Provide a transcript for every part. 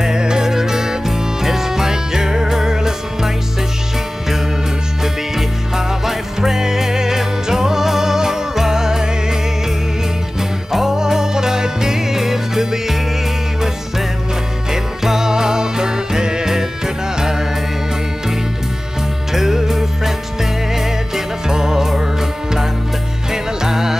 bear.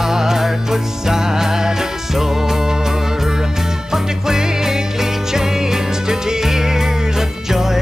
heart was sad and sore. But it quickly changed to tears of joy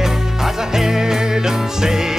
as I heard him say.